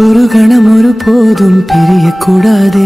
ஒரு கணம் ஒரு போதும் பிரியக்கூடாது.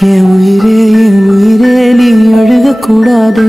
என் உயிரே என் உயிரே நீ அழுகக்கூடாது.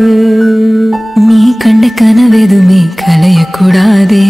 நீ கண்ட கனவெதுமே கலையக்கூடாதே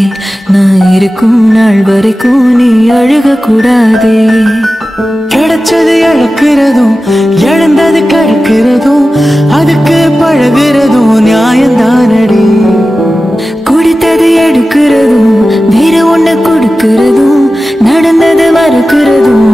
நான் இருக்கும் நாள் வரைக்கும் நீ அழுகக்கூடாதே. கிடைச்சது இழக்கிறதும் இழந்தது கறக்கிறதும் அதுக்கு பழகிறதும் நியாயம்தானடி குடித்தது எடுக்கிறதும் வேற ஒண்ணு கொடுக்கிறதும் நட could